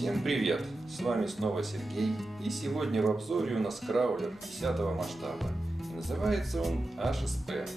Всем привет! С вами снова Сергей и сегодня в обзоре у нас краулер 10 масштаба и называется он HSP.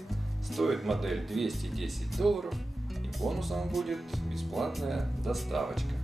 Стоит модель 210 долларов и бонусом будет бесплатная доставочка.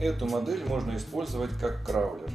Эту модель можно использовать как краулер,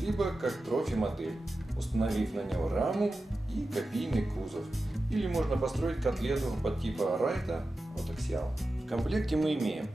либо как трофи модель, установив на него раму и копийный кузов. Или можно построить котлету под типа Райта от Axial. В комплекте мы имеем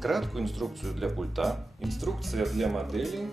краткую инструкцию для пульта, инструкция для модели,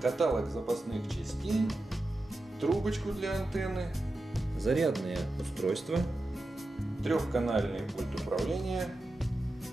каталог запасных частей, трубочку для антенны, зарядное устройство, трехканальный пульт управления,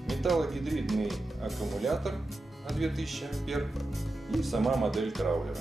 металлогидридный аккумулятор на 2000 ампер и сама модель краулера.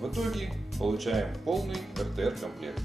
В итоге получаем полный РТР комплект.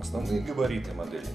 Основные габариты модели.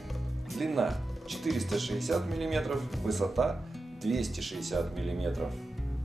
Длина 460 мм, высота 260 мм,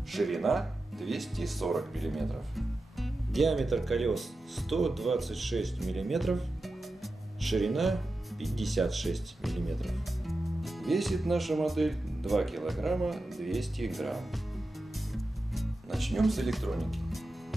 ширина 240 мм. Диаметр колес 126 мм, ширина 56 мм. Весит наша модель 2 кг 200 грамм. Начнем с электроники.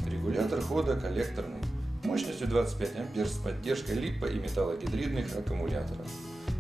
Регулятор хода коллекторный, мощностью 25 ампер с поддержкой липа и металлогидридных аккумуляторов.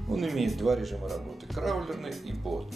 Он имеет два режима работы – краулерный и бот.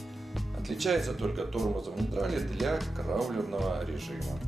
Отличается только тормозом нейтрали для краулерного режима.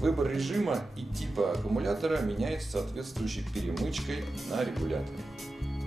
Выбор режима и типа аккумулятора меняется соответствующей перемычкой на регуляторе.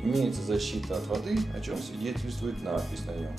Имеется защита от воды, о чем свидетельствует надпись на нем.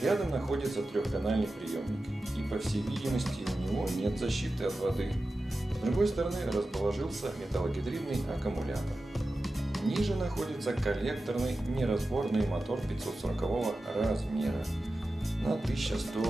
Рядом находится трехканальный приемник, и по всей видимости у него нет защиты от воды. С другой стороны расположился металлогидридный аккумулятор. Ниже находится коллекторный неразборный мотор 540 размера на 1100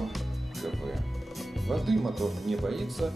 кв. Воды мотор не боится,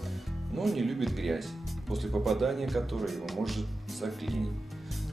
но не любит грязь, после попадания которой его может заклинить.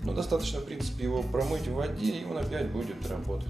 Но достаточно, в принципе, его промыть в воде, и он опять будет работать.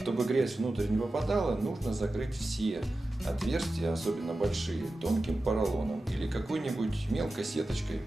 Чтобы грязь внутрь не попадала, нужно закрыть все отверстия, особенно большие, тонким поролоном или какой-нибудь мелкой сеточкой,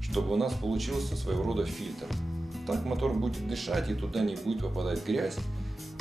чтобы у нас получился своего рода фильтр. Так мотор будет дышать и туда не будет попадать грязь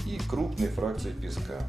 и крупные фракции песка.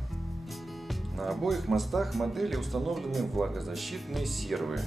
На обоих мостах модели установлены влагозащитные сервы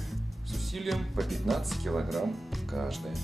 с усилием по 15 кг каждая.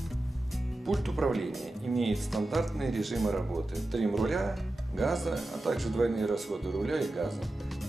Пульт управления имеет стандартные режимы работы, трим руля, газа, а также двойные расходы руля и газа.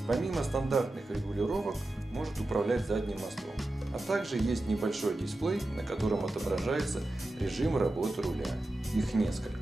Помимо стандартных регулировок, может управлять задним мостом. А также есть небольшой дисплей, на котором отображается режим работы руля. Их несколько.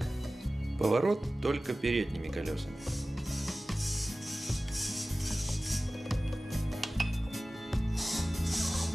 Поворот только передними колесами.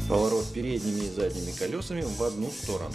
Поворот передними и задними колесами в одну сторону.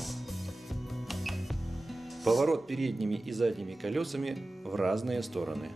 Поворот передними и задними колесами в разные стороны.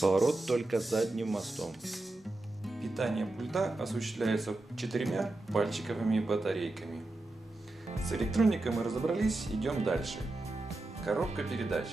Поворот только задним мостом. Питание пульта осуществляется четырьмя пальчиковыми батарейками. С электроникой мы разобрались, идем дальше. Коробка передач.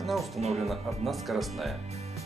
Она установлена односкоростная,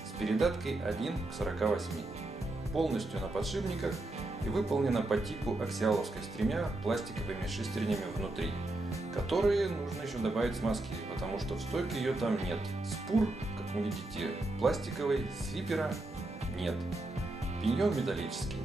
с передаткой 1 к 48, полностью на подшипниках и выполнена по типу аксиаловской с тремя пластиковыми шестернями внутри, которые нужно еще добавить смазки, потому что в стойке ее там нет. Спур, как вы видите, пластиковый, слипера нет. Пиньон металлический.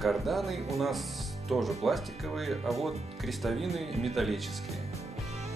Карданы у нас тоже пластиковые, а вот крестовины металлические.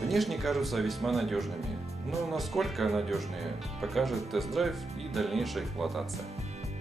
Внешне кажутся весьма надежными, но насколько надежные, покажет тест-драйв и дальнейшая эксплуатация.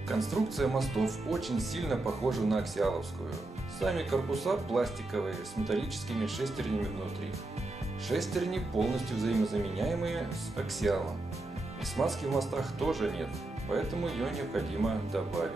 Конструкция мостов очень сильно похожа на аксиаловскую. Сами корпуса пластиковые с металлическими шестернями внутри. Шестерни полностью взаимозаменяемые с аксиалом. И смазки в мостах тоже нет, поэтому ее необходимо добавить.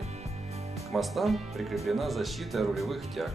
Мостам прикреплена защита рулевых тяг.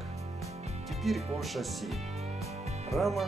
Теперь о шасси. Рама,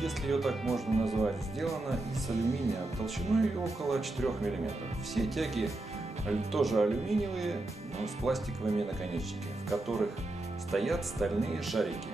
если ее так можно назвать, сделана из алюминия толщиной около 4 мм. Все тяги тоже алюминиевые, но с пластиковыми наконечниками, в которых стоят стальные шарики.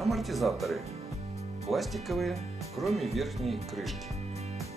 Амортизаторы пластиковые, кроме верхней крышки,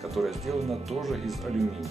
которая сделана тоже из алюминия.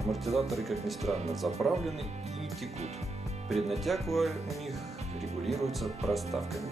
Амортизаторы, как ни странно, заправлены и текут. Преднатяг у них регулируется проставками.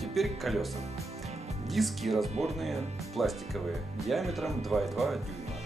Теперь колеса. Диски разборные, пластиковые, диаметром 2,2 дюйма.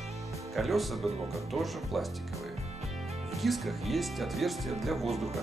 Колеса бэдлока тоже пластиковые. дисках есть отверстия для воздуха,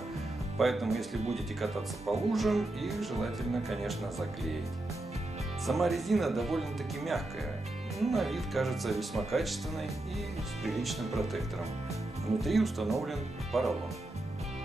поэтому если будете кататься по лужам, их желательно, конечно, заклеить. Сама резина довольно-таки мягкая, на вид кажется весьма качественной и с приличным протектором. Внутри установлен поролон.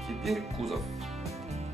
Теперь кузов.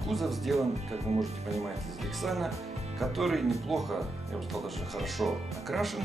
Кузов сделан, как вы можете понимать, из лексана, который неплохо, я бы сказал даже хорошо окрашен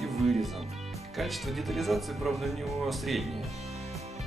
и вырезан. Качество детализации, правда, у него среднее,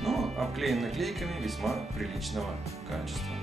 но обклеен наклейками весьма приличного качества.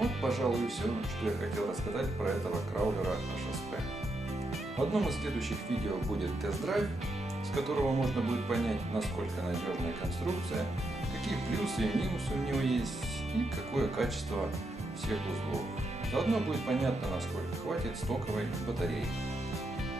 Вот, пожалуй, все, что я хотел рассказать про этого краулера HSP. В одном из следующих видео будет тест-драйв, с которого можно будет понять, насколько надежная конструкция, какие плюсы и минусы у него есть и какое качество всех узлов. Заодно будет понятно, насколько хватит стоковой батареи.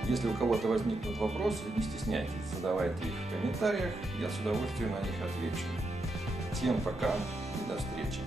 Если у кого-то возникнут вопросы, не стесняйтесь, задавайте их в комментариях, я с удовольствием на них отвечу. Всем пока и до встречи!